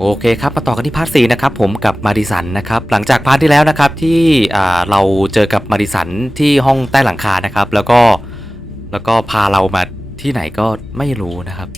โอเคครับมาต่อกันที่พาร์ทสีนะครับผมกับมาดิสันนะครับหลังจากพาร์ทที่แล้วนะครับที่เราเจอกับมาดิสันที่ห้องใต้หลังคานะครับ แล้วก็แล้วก็พาเรามาที่ไหนก็ไม่รู้นะครับ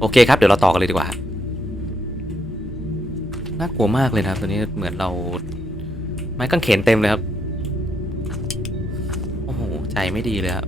โอเคครับเดี๋ยวเราต่อกันเลยดีกว่าน่ากลัวมากเลยนะครับ ตัวนี้เหมือนเราไม้กางเขนเต็มเลยครับโอ้โหใจไม่ดีเลยครับ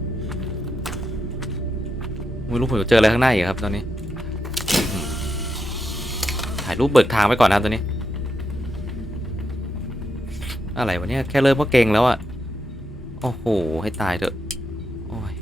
ไม่รู้ผมจะเจออะไรข้างหน้าอีกครับตอนนี้ ถ่ายรูปเบิกทางไว้ก่อนนะตัวนี้ อะไรวะเนี่ยแค่เริ่มก็เก่งแล้วอะโอ้โห ให้ตายเถอะ โอ้ย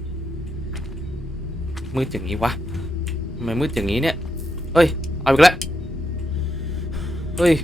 มืดอย่างนี้วะทำไมมืดอย่างนี้เนี่ยเฮ้ย เอาอีกแล้วเฮ้ย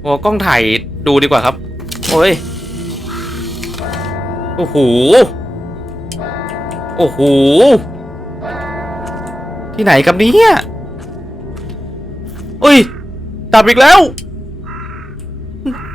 โอ้กล้องถ่ายดูดีกว่าครับ โอ้ย โอ้โห โอ้โห ที่ไหนครับเนี่ยเอ้ย ดับอีกแล้ว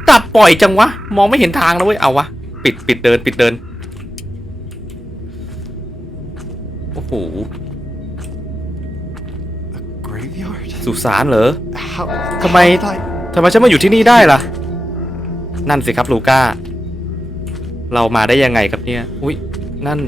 ดับปล่อยจังวะ มองไม่เห็นทางแล้วเว้ย เอาวะ ปิดปิดเดิน ปิดเดิน โอ้โหสุสานเหรอทำไมทำไมฉันมาอยู่ที่นี่ได้ล่ะ นั่นสิครับลูก้า เรามาได้ยังไงครับเนี่ย อุ้ยนั่น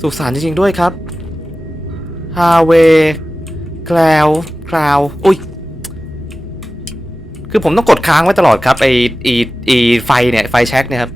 สุสานจริงๆด้วยครับฮาเวคลาวคลาวอุ้ยคือผมต้องกดค้างไว้ตลอดครับไอไอไอไฟเนี่ยไฟแช็กเนี่ยครับ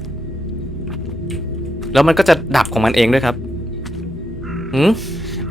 แล้วมันก็จะดับของมันเองด้วยครับหืม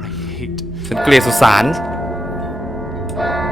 I hate ฉันเกลียดสุสาน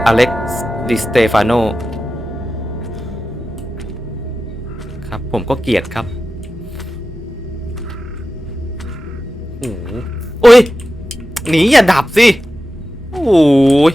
อเล็กซ์ดิสเตฟานโนครับผมก็เกลียดครับ โอ้โหโอ้ยหนีอย่าดับสิโอ้ย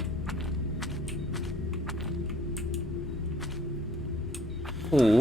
โอ้โห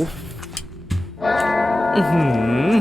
อื้อหือ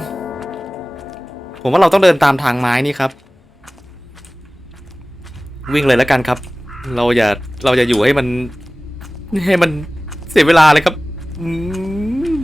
ผมว่าเราต้องเดินตามทางไม้นี่ครับ วิ่งเลยแล้วกันครับ เราอย่าเราอย่าอยู่ให้มัน ให้มันเสียเวลาเลยครับอืม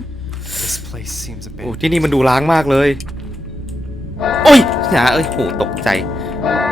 this place seems a โอ้ bit ที่นี่มันดูล้างมากเลย โอ้ยห นาเอ้ยโหตกใจ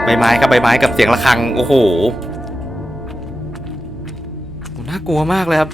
ใบไม้ครับใบไม้กับเสียงระฆัง โอ้โหโหน่ากลัวมากเลยครับ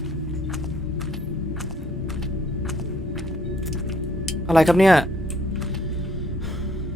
อะไรครับเนี่ย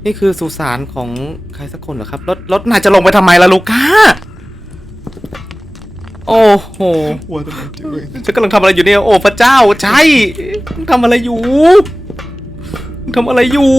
นี่คือสุสานของใครสักคนเหรอครับ รถรถนายจะลงไปทำไมล่ะลูก้า โอ้โห What am I doing? ฉันกำลังทำอะไรอยู่เนี่ย โอ้พระเจ้า ใช่มึงทำอะไรอยู่มึงทำอะไรอยู่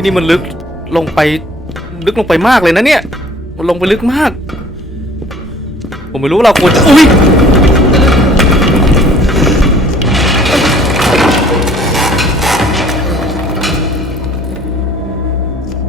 ที่นี่มันลึกลงไปลึกลงไปมากเลยนะเนี่ย มันลงไปลึกมาก ผมไม่รู้ว่าเราควรจะอุ้ย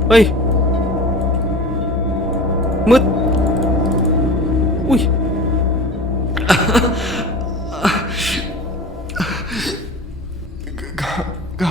เฮ้ยมืดอุ้ย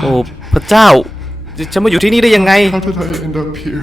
โอ้ God, พระเจ้า ฉันมาอยู่ที่นี่ได้ยังไง how did I end up here?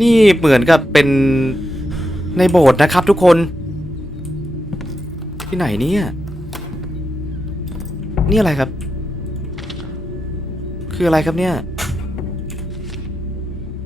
นี่เหมือนกับเป็นในโบสถ์นะครับทุกคน ที่ไหนเนี่ย นี่อะไรครับ คืออะไรครับเนี่ย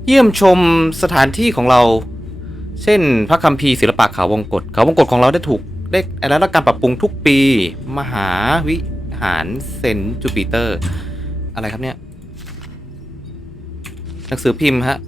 เยี่ยมชมสถานที่ของเรา เช่นพระคัมภีร์ศิลปะเขาวงกฏเขาวงกฏของเราได้ถูกได้ได้รับการปรับปรุงทุกปี มหาวิ หารเซนจูปิเตอร์ อะไรครับเนี่ย หนังสือพิมพ์ฮะ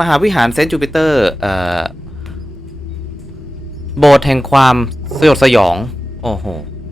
มหาวิหารเซนจูปิเตอร์เอ่อโบสถ์แห่งความสยดสยอง โอ้โห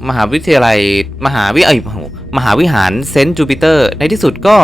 มหาวิทยาลัย มหาวิเอ้ยโอมหาวิหารเซนจูปิเตอร์ ในที่สุดก็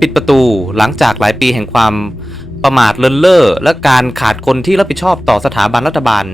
ปิดประตูหลังจากหลายปีแห่งความประมาทเลินเล่อและการขาดคนที่รับผิดชอบต่อสถาบันรัฐบาล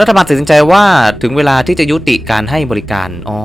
รัฐบาลตัดสินใจว่าถึงเวลาที่จะยุติการให้บริการ อ๋อ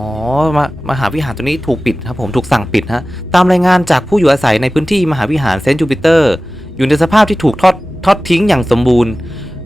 มมหาวิหารตัวนี้ถูกปิดครับผมถูกสั่งปิดฮะตามรายงานจากผู้อยู่อาศัยในพื้นที่มหาวิหารเซนต์จูปิเตอร์อยู่ในสภาพที่ถูกทอดทอดทิ้งอย่างสมบูรณ์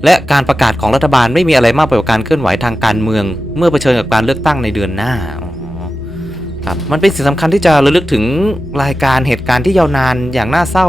และการประกาศของรัฐบาลไม่มีอะไรมากไปกว่าการเคลื่อนไหวทางการเมือง เมื่อเผชิญกับการเลือกตั้งในเดือนหน้าครับมันเป็นสิ่งสำคัญที่จะระลึกถึงรายการเหตุการณ์ที่ยาวนานอย่างน่าเศร้า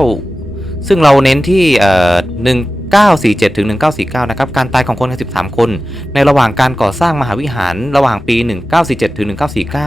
ซึ่งเราเน้นที่เอ่อหนึ่ง 1947ถึง1949นะครับการตายของคน13 คน ในระหว่างการก่อสร้างมหาวิหารระหว่างปี 1947ถึง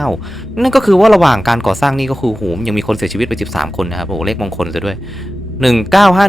1949 นั่นก็คือว่าระหว่างการก่อสร้างนี่ก็คือโหมยังมีคนเสียชีวิตไป 13 คนนะครับโอ้เลขมงคลซะด้วย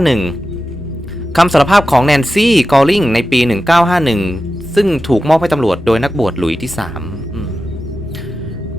1951คำสารภาพของแนนซี่กอริงในปี 1951 ซึ่งถูกมอบให้ตำรวจโดยนักบวชหลุยที่3อืม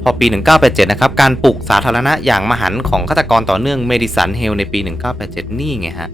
พอปี 1987 นะครับ การปลุกสาธารณะอย่างมหันต์ของฆาตกรต่อเนื่องเมดิสันเฮลในปี 1987 นี่ไงฮะ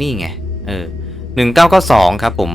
นี่ไง เออ1992 ครับผม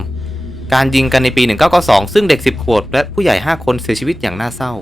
การยิงกันในปี 1992 ซึ่งเด็ก 10 ขวบและผู้ใหญ่ 5 คนเสียชีวิตอย่างน่าเศร้า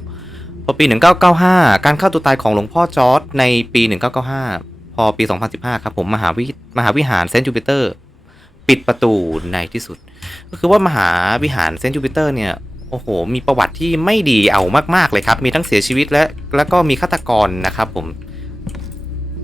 พอปี 1995 การฆ่าตัวตายของหลวงพ่อจอร์ดในปี 1995 พอปี 2015 ครับผม มหาวิมหาวิหารเซนต์จูปิเตอร์ ปิดประตูในที่สุด ก็คือว่ามหาวิหารเซนต์จูปิเตอร์เนี่ย โอ้โห มีประวัติที่ไม่ดีเอามาก ๆ เลยครับ มีทั้งเสียชีวิตและแล้วก็มีฆาตกรนะครับผม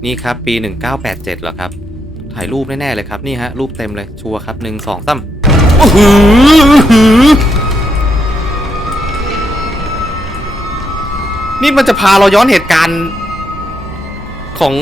นี่ครับปี 1987เหรอครับ ถ่ายรูปแน่ๆเลยครับนี่ฮะรูปเต็มเลยชัวร์ครับหนึ่งสองสามโอ้โหนี่มันจะพาเราย้อนเหตุการณ์ของ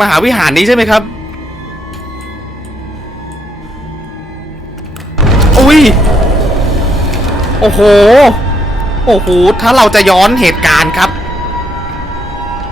มหาวิหารนี้ใช่ไหมครับ อุ้ย โอ้โห โอ้โห ถ้าเราจะย้อนเหตุการณ์ครับ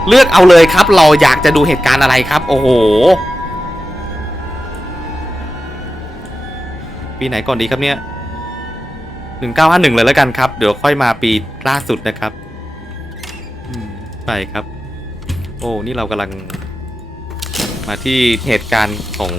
เลือกเอาเลยครับ เราอยากจะดูเหตุการณ์อะไรครับ โอ้โห ปีไหนก่อนดีครับเนี่ยหนึ่งเก้าห้าหนึ่งเลยแล้วกันครับ เดี๋ยวค่อยมาปีล่าสุดนะครับอืมไปครับ โอ้ นี่เรากำลังมาที่เหตุการณ์ของ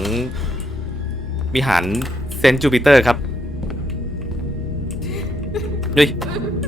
วิหารเซนต์จูปิเตอร์ครับเฮ้ย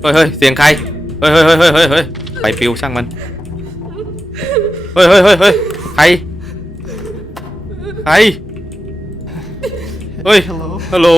เฮ้ยเฮ้ยเสียงใครเฮ้ยเฮ้ยเฮ้ยเฮ้ยเฮ้ยเฮ้ยไปปิวช่างมัน เฮ้ยเฮ้ยเฮ้ยเฮ้ยใคร ใคร เฮ้ย Hello? ฮัลโหล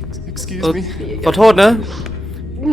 Ex- excuse Uh, me? ขอโทษนะ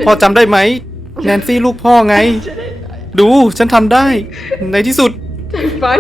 พ่อจำได้ไหม แนนซี่ลูกพ่อไง ดูฉันทำได้ ในที่สุด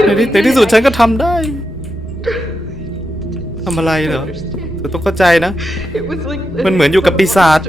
ในที่ในที่สุดฉันก็ทำได้ทำอะไรเหรอเธอต้องเข้าใจนะ มันเหมือนอยู่กับปีศาจ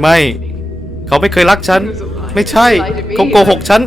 ไม่ เขาไม่เคยรักฉัน ไม่ใช่ เขาโกหกฉัน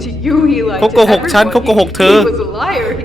เขาโกหกฉัน เขาโกหกเธอ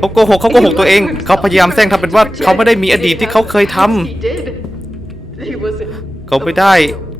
เขาโกหกเขาโกหกตัวเอง เขาพยายามแซงทำเป็นว่าเขาไม่ได้มีอดีตที่เขาเคยทำเขาไม่ได้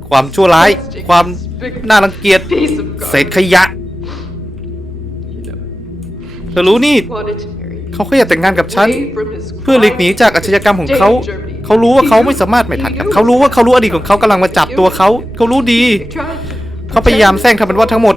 ความชั่วร้าย ความน่ารังเกียจเศษขยะเธอรู้นี่ เขาแค่อยากแต่งงานกับฉัน เพื่อหลีกหนีจากอาชญากรรมของเขา เขารู้ว่าเขาไม่สามารถไม่ทันกับเขารู้ว่าเขารู้อดีตของเขากำลังมาจับตัวเขา เขารู้ดี เขาพยายามแซงทำเป็นว่าทั้งหมด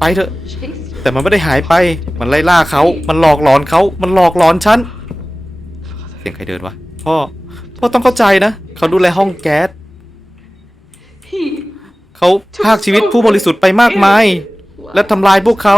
ไปเถอะ แต่มันไม่ได้หายไป มันไล่ล่าเขา มันหลอกหลอนเขา มันหลอกหลอนฉัน เสียงใครเดินวะ พ่อ พ่อต้องเข้าใจนะ เขาดูแลห้องแก๊ส เขาพากชีวิตผู้บริสุทธิ์ไปมากมาย และทำลายพวกเขา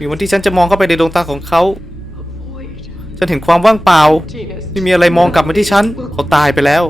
มีวันที่ฉันจะมองเข้าไปในดวงตาของเขา ฉันเห็นความว่างเปล่า ไม่มีอะไรมองกลับมาที่ฉัน เขาตายไปแล้ว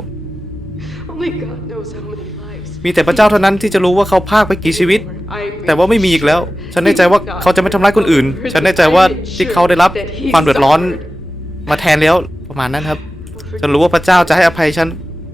มีแต่พระเจ้าเท่านั้นที่จะรู้ว่าเขาพากไปกี่ชีวิต แต่ว่าไม่มีอีกแล้ว ฉันแน่ใจว่าเขาจะไม่ทำร้ายคนอื่น ฉันแน่ใจว่าที่เขาได้รับความเดือดร้อนมาแทนแล้วประมาณนั้นครับ ฉันรู้ว่าพระเจ้าจะให้อภัยฉัน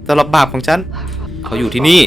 สำหรับบาปของฉัน เขาอยู่ที่นี่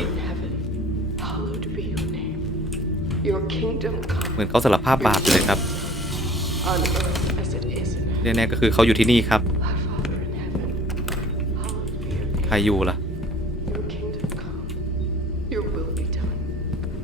เหมือนเขาสารภาพบาปอยู่เลยครับแน่ๆก็คือเขาอยู่ที่นี่ครับ ใครอยู่ล่ะ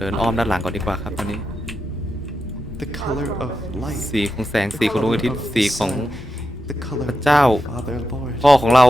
ดินอ้อมด้านหลังก่อนดีกว่าครับตอนนี้ The color of light. สีของแสงสีของดวงอาทิตย์สีของ The color พระเจ้า of Father Lord. พ่อของเรา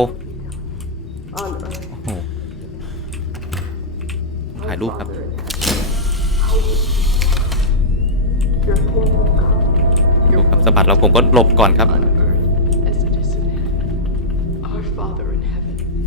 โอ้โหถ่ายรูปครับ ดูครับสะบัดแล้วผมก็หลบก่อนครับ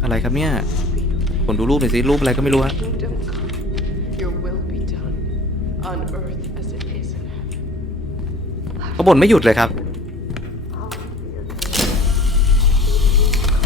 อะไรครับเนี่ย ผมดูรูปหน่อยสิรูปอะไรก็ไม่รู้ฮะ เขาบ่นไม่หยุดเลยครับ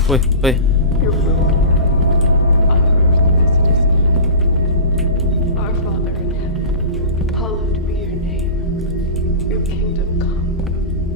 เฮ้ยเฮ้ย Your will be done on earth as it is in heaven. Our Father in heaven, hallowed be your name. Your kingdom come.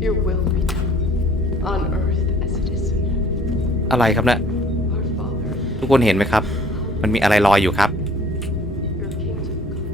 Your will be done on earth as it is in heaven. อะไรครับเนี่ย Our Father, ทุกคนเห็นไหมครับ มันมีอะไรลอยอยู่ครับ your kingdom come.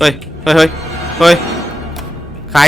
เฮ้ย เฮ้ยเฮ้ย เฮ้ย ใคร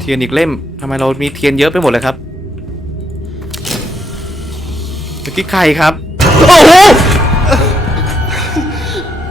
เทียนอีกเล่มทำไมเรามีเทียนเยอะไปหมดเลยครับเมื่กี้ใครครับ โอ้โห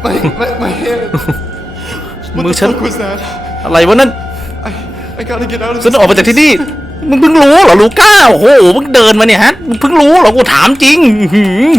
My my my hand. What อะไรวะนั่นฉั this. นออกมาจากที่นี่ มึงเพิ่งรู้เหรอลูก้าโอ้โหเพิ่งเดินมาเนี่ยฮะมึงเพิ่งรู้เหรอกูถามจริงอื้อหือ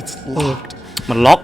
It's locked. มันล็อก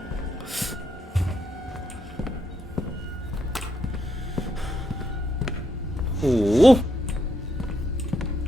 โอ้โห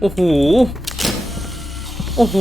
โอ้โหโอ้โห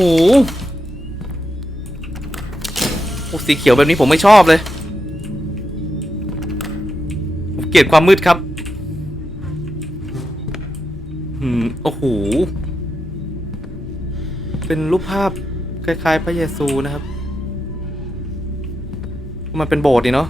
โอ้สีเขียวแบบนี้ผมไม่ชอบเลย ผมเกลียดความมืดครับ อืม โอ้โห เป็นรูปภาพคล้ายๆ พระเยซูนะครับ มันเป็นโบสถ์นี่เนาะ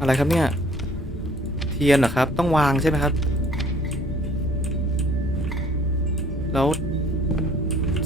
อะไรครับเนี่ย เทียนเหรอครับ ต้องวางใช่ไหมครับ แล้ว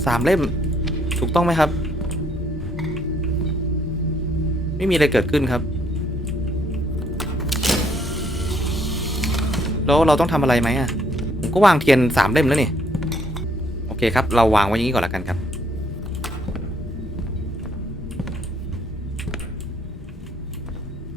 สามเล่ม ถูกต้องไหมครับ ไม่มีอะไรเกิดขึ้นครับ แล้วเราต้องทำอะไรไหมอะผมก็วางเทียนสามเล่มแล้วนี่ โอเคครับ เราวางไว้อย่างนี้ก่อนละกันครับ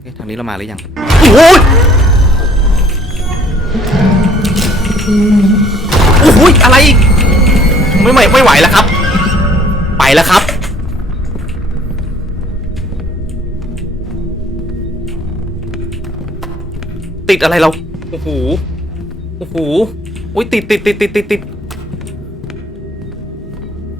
เอ๊ะทางนี้เรามาหรือยังโอ้ยโอ้ยอะไรอีกไม่ไม่ไม่ไหวแล้วครับ ไปแล้วครับ ติดอะไรเรา โอ้โห โอ้โหโอ้ยติดติดติดติดติดติด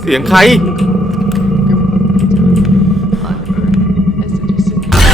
เสียงใคร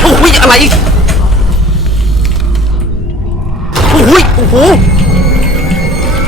โอ้ยอะไรอีกโอ้ยโอ้โห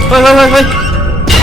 เฮ้ยเฮ้ยเฮ้ยเฮ้ย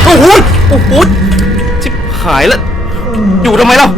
โอ้โห โอ้โหชิบหายแล้ว อยู่ทำไมเล่า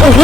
โอ้โห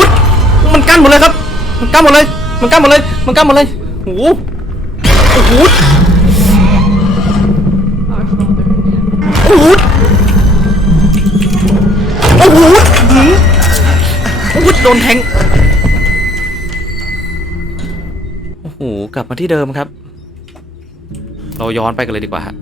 มันกั้นหมดเลยครับ มันกั้นหมดเลย มันกั้นหมดเลย มันกั้นหมดเลยโอ้โหโอ้โหโอ้โหโอ้โหโอ้โหโดนแทงโอ้โหกลับมาที่เดิมครับ เราย้อนไปกันเลยดีกว่าฮะ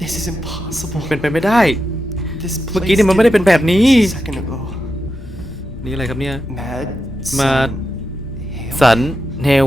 This is impossible. เป็นไปไม่ได้ This เมื่อ place กี้เนี่ยมันไม่ได้เป็นแบบนี้ didn't a second ago. นี่อะไรครับเนี่ย Mad. Mad. Sun, Hail. สันเนว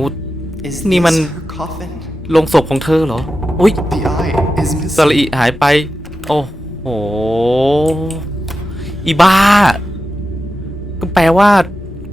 Is Ni this man- her coffin? ลงศพของเธอเหรอ อุ้ย The eye is สระ missing. อิหายไป โอ้โห อีบ้า ก็แปลว่า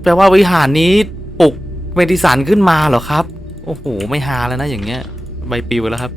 แปลว่าวิหารนี้ปลุกเมดิสันขึ้นมาเหรอครับ โอ้โห ไม่ฮาแล้วนะอย่างเงี้ย ใบปลิวแล้วครับ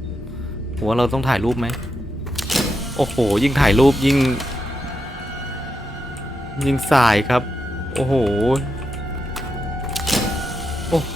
หัวเราต้องถ่ายรูปไหมโอ้โห ยิ่งถ่ายรูปยิ่ง ยิ่งสายครับ โอ้โห โอ้โห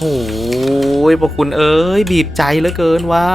พระคุณเอ้ย บีบใจเหลือเกินว่า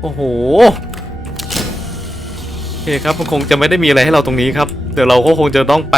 โอ้โหโอเคครับมันคงจะไม่ได้มีอะไรให้เราตรงนี้ครับ เดี๋ยวเราก็คงจะต้องไป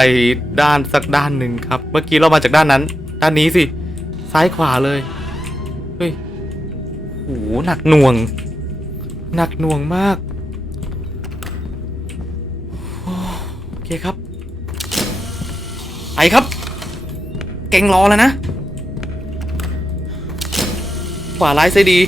ด้านสักด้านหนึ่งครับ เมื่อกี้เรามาจากด้านนั้น ด้านนี้สิ ซ้ายขวาเลย เฮ้ย หหนักหน่วง หนักหน่วงมาก โอเคครับ ไปครับ เก่งรอแล้วนะ ขวาร้ายไซดี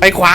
ไปขวา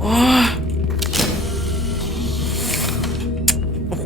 โอ้โอ้โห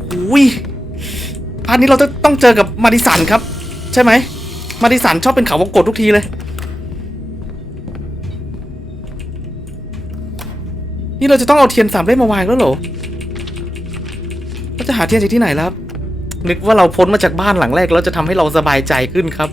พาร์ทนี้เราจะต้องเจอกับมาดิสันครับ ใช่ไหม มาดิสันชอบเป็นเขาวงกดทุกทีเลย นี่เราจะต้องเอาเทียนสามเล่มมาวางแล้วเหรอเราจะหาเทียนจากที่ไหนล่ะครับ นึกว่าเราพ้นมาจากบ้านหลังแรกแล้วจะทำให้เราสบายใจขึ้นครับ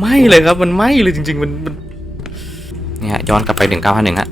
ไม่เลยครับมันไม่เลยจริง ๆ มันมันนี่ฮะย้อนกลับไปหนึ่งเก้าห้าหนึ่งฮะ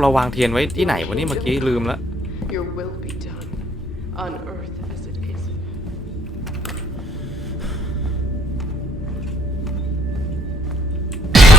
เราวางเทียนไว้ที่ไหนวันนี้เมื่อกี้ลืมแล้ว on Earth as it is.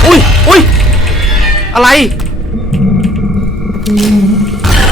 Ui! Ui! อะไร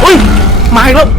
อุ้ย มาอีกแล้ว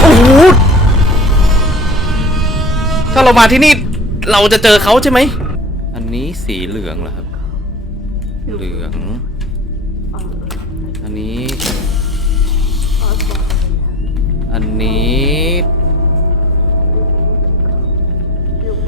โอ้โห ถ้าเรามาที่นี่ เราจะเจอเขาใช่ไหม อันนี้สีเหลืองเหรอครับ เหลือง อันนี้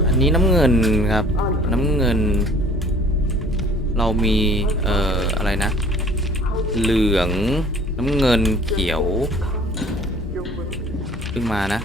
อันนี้น้ำเงินครับ น้ำเงิน เรามีเอ่ออะไรนะ เหลืองน้ำเงินเขียวเพิ่งมานะ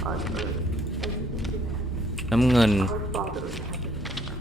น้ำเงิน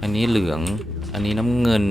อันนี้เหลือง อันนี้น้ำเงิน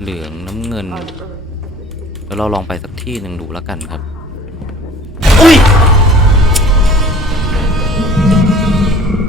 เหลืองน้ำเงินเดี๋ยวเราลองไปสักที่หนึ่งดูแล้วกันครับ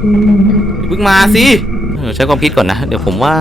อย่าเพิ่งมาสิเออใช้ความคิดก่อนนะ เดี๋ยวผมว่า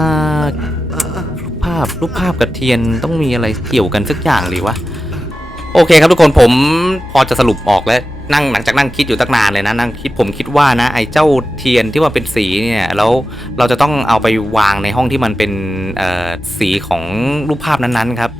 รูปภาพรูปภาพกับเทียนต้องมีอะไรเกี่ยวกันสักอย่างเลยวะ โอเคครับทุกคนผมพอจะสรุปออกแล้วนั่งหลังจากนั่งคิดอยู่ตั้งนานเลยนะนั่งคิดผมคิดว่านะ ไอ้เจ้าเทียนที่ว่าเป็นสีเนี่ยแล้วเราจะต้องเอาไปวางในห้องที่มันเป็นสีของรูปภาพนั้นๆครับ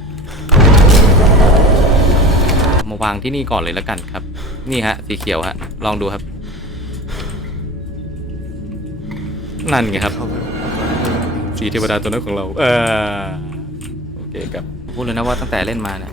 มาวางที่นี่ก่อนเลยแล้วกันครับ นี่ฮะสีเขียวฮะลองดูครับ นั่นไงครับ Color of our สีเทวดาตัวนั้นของเรา เออโอเคครับพูดเลยนะว่าตั้งแต่เล่นมาเนี่ย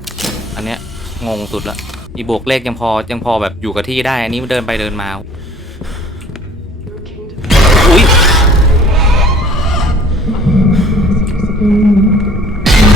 อันเนี้ยงงสุดละอีโบกเลขยังพอยังพอแบบอยู่กับที่ได้ อันนี้เดินไปเดินมา Your kingdom อุ้ย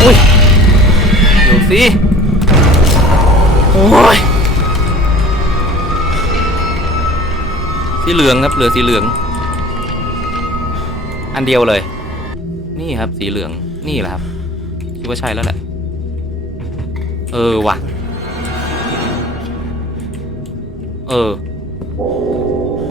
อุ้ยเดี๋ยวสิโอ้ยสีเหลืองครับเหลือสีเหลือง อันเดียวเลย นี่ครับสีเหลืองนี่แหละครับคิดว่าใช่แล้วแหละ เออว่ะ เออ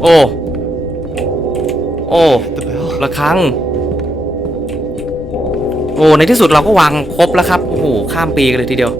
โอ้ โอ้ละครั้ง โอ้ ในที่สุดเราก็วางครบแล้วครับ โอ้โห ข้ามปีกันเลยทีเดียว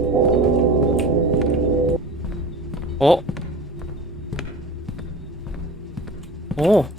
โอ้ โอ้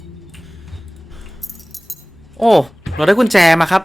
โอ้ เราได้กุญแจมาครับ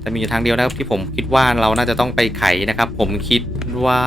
แต่มีอยู่ทางเดียวนะครับที่ผมคิดว่าเราน่าจะต้องไปไขนะครับ ผมคิดว่า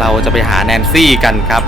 เราจะไปหาแนนซี่กันครับ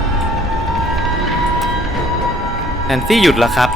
แนนซี่หยุดแล้วครับ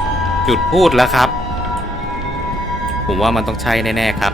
หยุดพูดแล้วครับ ผมว่ามันต้องใช่แน่ๆครับ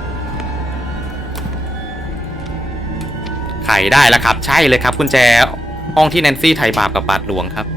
ไขได้แล้วครับ ใช่เลยครับกุญแจห้องที่แนนซี่ไถ่บาปกับบาทหลวงครับ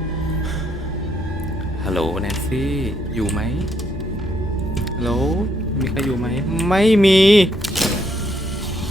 ฮัลโหลแนนซี่ อยู่ไหมฮัลโหล มีใครอยู่ไหม ไม่มี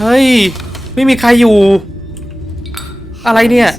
เฮ้ย ไม่มีใครอยู่ อะไรเนี่ย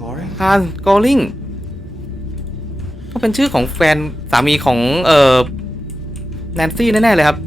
Goring? ฮานกอลิงก็เป็นชื่อของแฟนสามีของ เอ่อ แนนซี่แน่ ๆ เลยครับ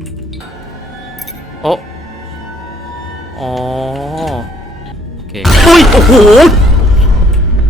โอ้อ๋อโอเคอุ้ย โอ้โห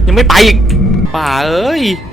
ยังไม่ไปอีก ป่าเอ้ยอ้าว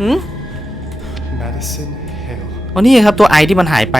หืม Madison Hale. อ๋อนี่ครับตัวไอที่มันหายไป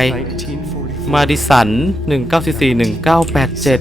1944. มาดิสันหนึ่งเก้าสี่สี่หนึ่งเก้าแปดเจ็ด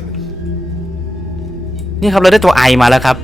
นี่ครับเราได้ตัวไอมาแล้วครับ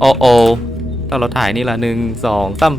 โอโอตอนเราถ่ายนี่ละหนึ่งสองสาม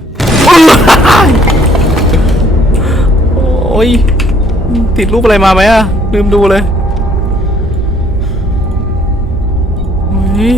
โอ้ย ติดรูปอะไรมาไหมอะลืมดูเลยเฮ้ย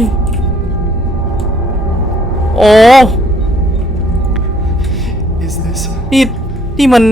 โอ้ Is this นี่นี่มัน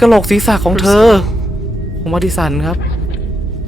กระโหลกศีรษะของเธอ ของมาดิสันครับ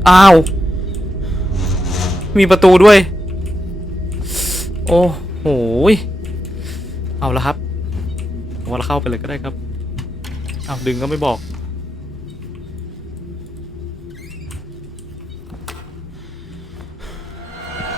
อ้าว มีประตูด้วย โอ้โหยเอาละครับผมว่าเราเข้าไปเลยก็ได้ครับอ้าวดึงก็ไม่บอก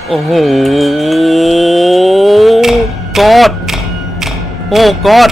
โอ้โห กอดโอ้กอด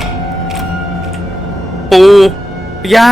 ปู่ย่า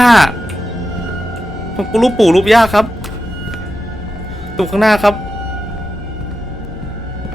ผมรูปปู่รูปย่าครับตูข้างหน้าครับ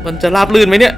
มันจะราบลื่นไหมเนี่ย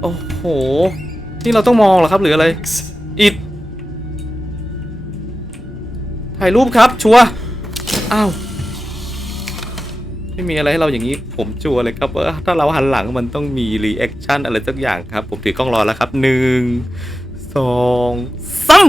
โอ้โห นี่เราต้องมองเหรอครับหรืออะไร อิดถ่ายรูปครับชัว อ้าว ไม่มีอะไรให้เราอย่างนี้ผมจัวเลยครับว่าถ้าเราหันหลังมันต้องมีรีแอคชั่นอะไรสักอย่างครับ ผมถือกล้องรอแล้วครับหนึ่งสองสาม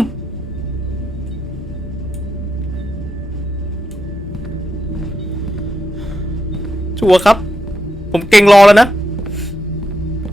ชัวร์ครับ ผมเก่งรอแล้วนะ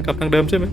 กลับทางเดิมใช่ไหม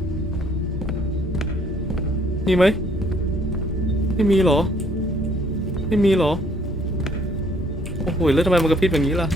มีไหมไม่มีหรอ ไม่มีหรอ โอ้โหแล้วทำไมมันกระพริบอย่างนี้ล่ะ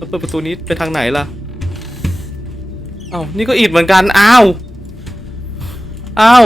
แล้วเปิดประตูนี้ไปทางไหนล่ะ เอ้านี่ก็อิดเหมือนกัน อ้าว อ้าว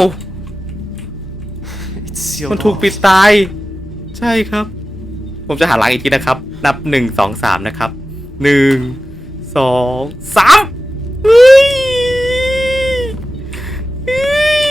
It's sealed มันถูก off. ปิดตาย ใช่ครับ ผมจะหาหลังอีกทีนะครับ นับหนึ่งสองสามนะครับหนึ่งสองสามเฮ้ยเฮ้ย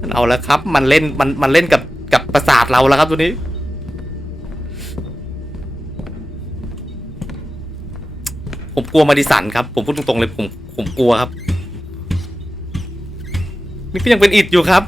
มันเอาแล้วครับ มันเล่นมันมันเล่นกับกับประสาทเราแล้วครับตัวนี้ ผมกลัวมาดิสันครับ ผมพูดตรงๆเลยผมผมกลัวครับ นี่ก็ยังเป็นอิดอยู่ครับ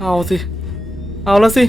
เอาสิ เอาแล้วสิ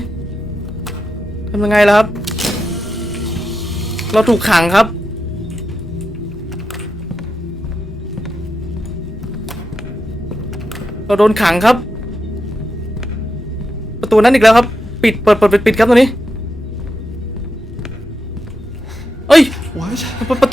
ทำยังไงล่ะครับ เราถูกขังครับเราโดนขังครับ ประตูนั้นอีกแล้วครับ ปิดเปิดเปิดปิดปิดครับตัวนี้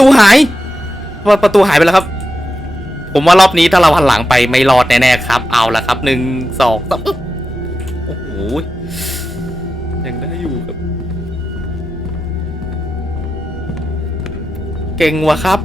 ตูหายประประตูหายไปแล้วครับ ผมว่ารอบนี้ถ้าเราหันหลังไปไม่รอดแน่ๆครับ เอาละครับหนึ่งสองสามโอ้โหยังได้อยู่ครับ เก่งว่ะครับ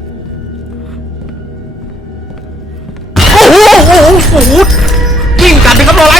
โอ้โหโอ้โหโอ้โหวิ่งกันเลยครับรออะไร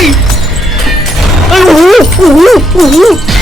เอ้ยโอ้โหโอ้โหโอ้โห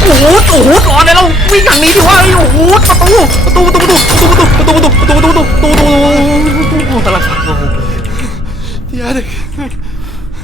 โอ้โหโอ้โหรอเลยเราวิ่งอย่างนี้ดิวะเอ้ยโอ้โหประตูประตูประตูประตูประตูประตูประตูประตูประตูประตูประตูประตูประตูประตู The attic.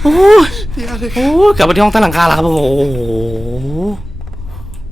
โอ้ย The attic. โอ้ยกลับมาที่ห้องใต้หลังคาแล้วครับโอ้โห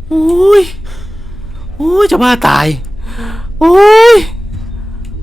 โอ้ยโอ้ยจะบ้าตายโอ้ย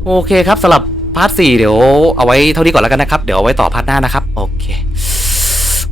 โอเคครับสำหรับพาร์ทสี่เดี๋ยวเอาไว้เท่านี้ก่อนแล้วกันนะครับเดี๋ยวเอาไว้ต่อพาร์ทหน้านะครับโอเค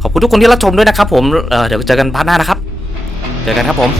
ขอบคุณทุกคนที่รับชมด้วยนะครับผมเเดี๋ยวเจอกันพาร์ทหน้านะครับ เจอกันครับผม